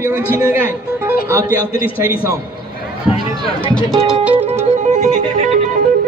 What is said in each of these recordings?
Tapi orang Cina kan? Ah, okay, after this Chinese song. Chinese song.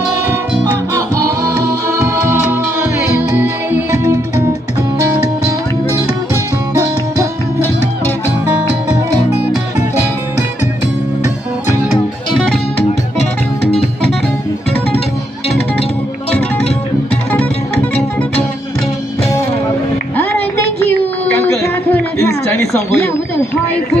yeah we're